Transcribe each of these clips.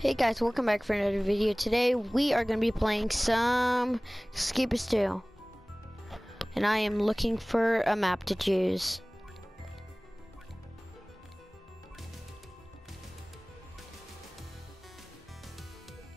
Hey guys, welcome back for another video. Today we are going to be playing some Escapist 2. And I am looking for a map to choose.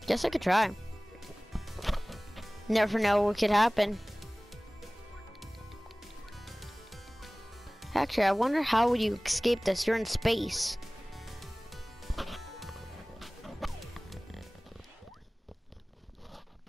Guess I could try. Never know what could happen. Actually, I wonder how would you escape this? You're in space.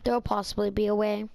There'll possibly be a way.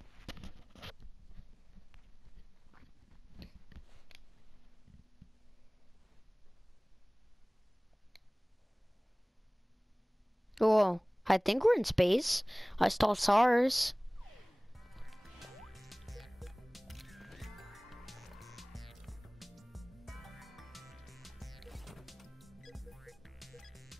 Oh, I think we're in space. I saw SARS.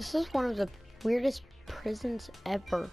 This is one of the weirdest prisons ever.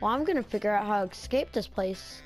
Well, I'm gonna figure out how to escape this place.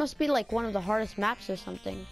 Must be like one of the hardest maps or something.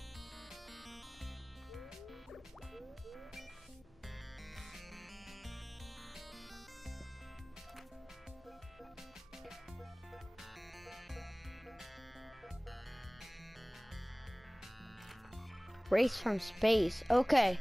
Race from space. Okay.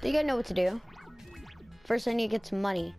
Think I know what to do. First I need to get some money.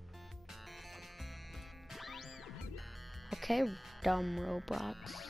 Okay, dumb robots.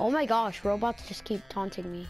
Oh my gosh, robots just keep taunting me.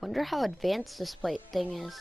Wonder how advanced this plate thing is.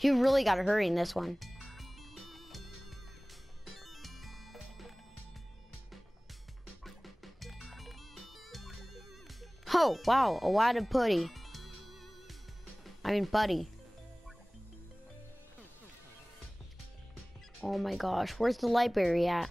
You really gotta hurry in this one. Oh, wow, a wad of putty. I mean, buddy. Oh my gosh, where's the library at?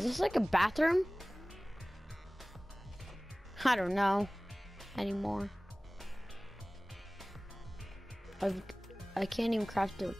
Is this like a bathroom? I don't know anymore. I've, I can't even craft a,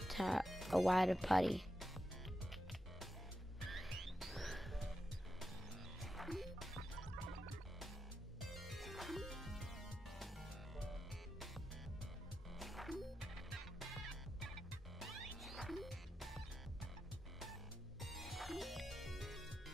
a of putty.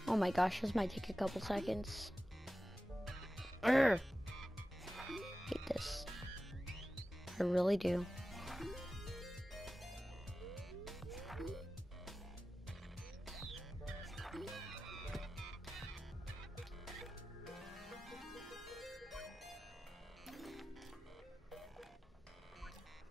Oh my gosh, this might take a couple seconds. Urgh. Hate this. I really do.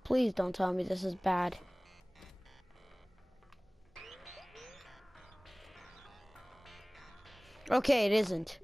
Please don't tell me this is bad. Okay, it isn't.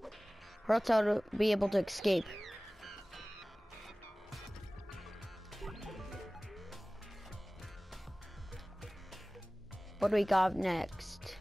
Or else I'll be able to escape. What do we got next?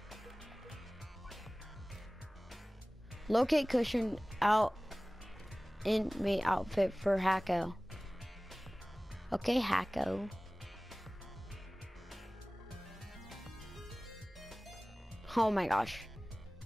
Locate cushion out in me outfit for Hacko. Okay, Hacko. Oh my gosh.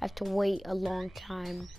I have to wait a long time.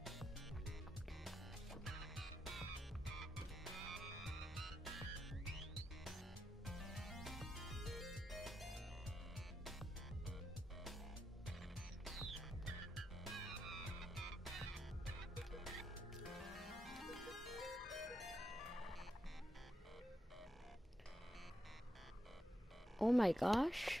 Oh my gosh.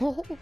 Oh.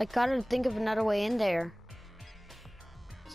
I gotta think of another way in there.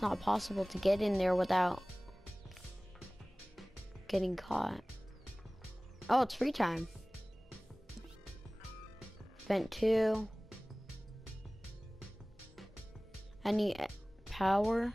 Not possible to get in there without getting caught. Oh, it's free time. Vent 2. I need power.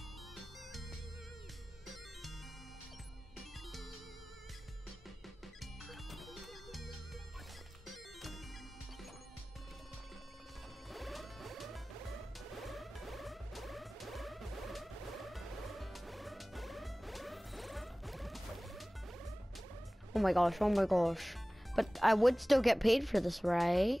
Oh my gosh, oh my gosh. But I would still get paid for this, right?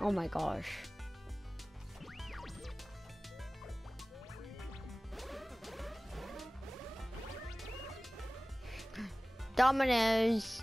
Oh my gosh. Dominoes.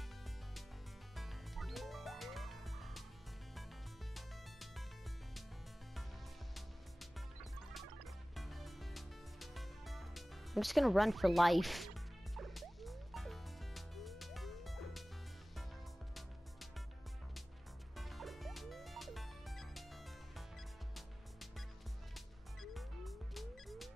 I'm just gonna run for life.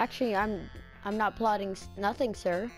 Actually, I'm I'm not plotting nothing, sir.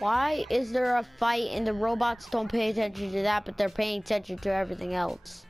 Why is there a fight and the robots don't pay attention to that, but they're paying attention to everything else?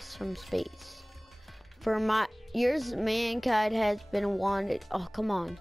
From space. For my years, mankind has been wanted. Oh, come on.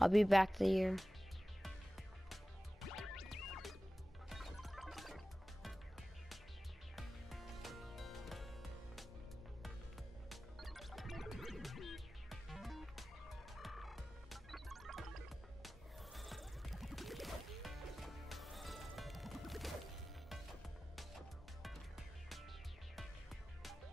I'll be back the year.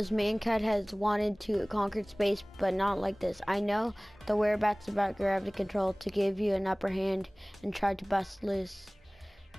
Years, mankind has wanted to conquer space, but not like this. I know the whereabouts about gravity control to give you an upper hand and try to bust loose.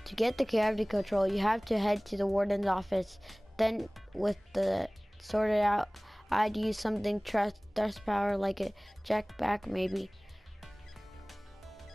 To get the gravity control, you have to head to the warden's office. Then, with the sorted out, I'd use something trust thrust power like a jetpack, maybe.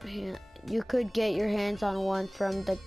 You could get your hands on one from the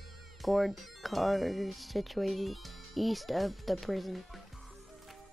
gourd cars situated east of the prison.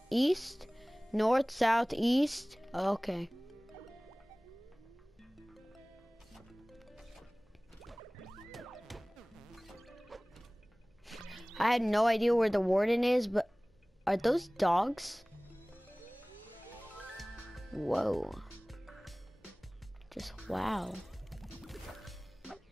East? North, south, east? Okay. I had no idea where the warden is, but are those dogs? Whoa. Just wow.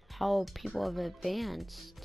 How people have advanced.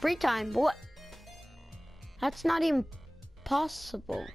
Free time, what? That's not even possible.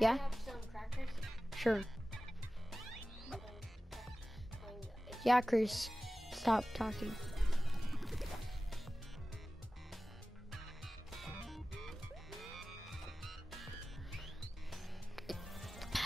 yeah? Sure. Yeah, Chris. Stop talking.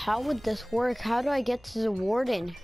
How would this work? How do I get to the warden?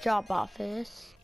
Job office.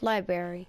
Library.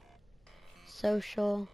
Social.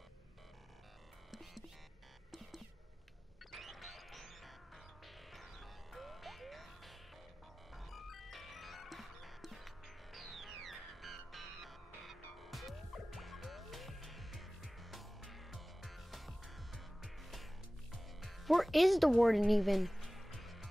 Where is the warden even?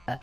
Uh.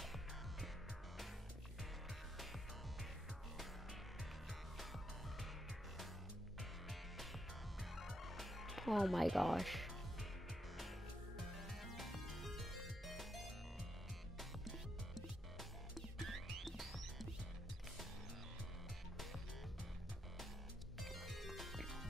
Oh my gosh.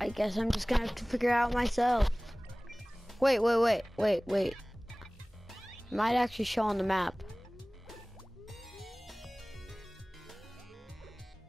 I guess I'm just gonna have to figure out myself. Wait, wait, wait, wait, wait. Might actually show on the map.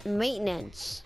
Maintenance.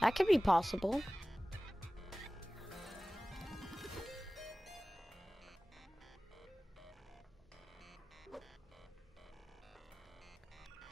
That could be possible.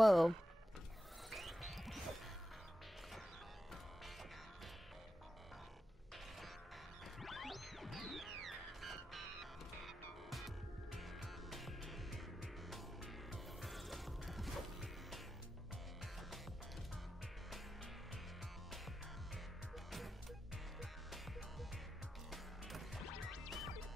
Whoa.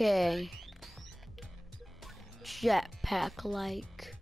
Okay. Jetpack like.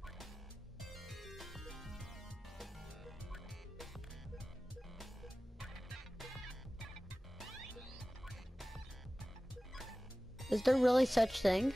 Is there really such thing?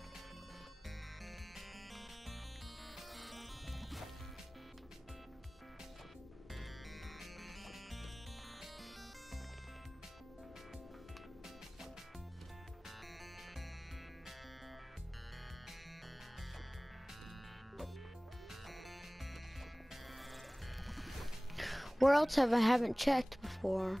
Where else have I haven't checked before?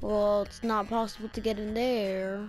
Well, it's not possible to get in there.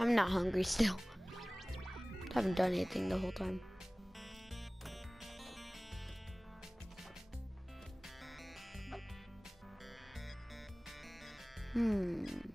I'm not hungry still. I haven't done anything the whole time. 嗯。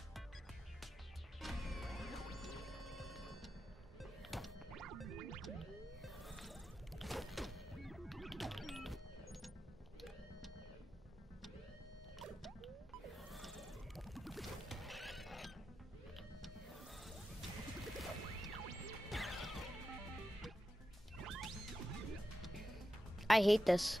I hate this.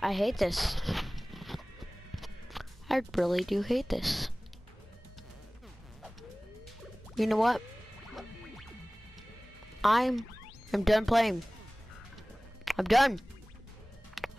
I hate this. I really do hate this. You know what? I'm I'm done playing. I'm done.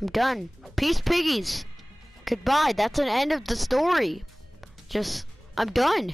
I'm done. Peace piggies. Goodbye. That's an end of the story. Just I'm done.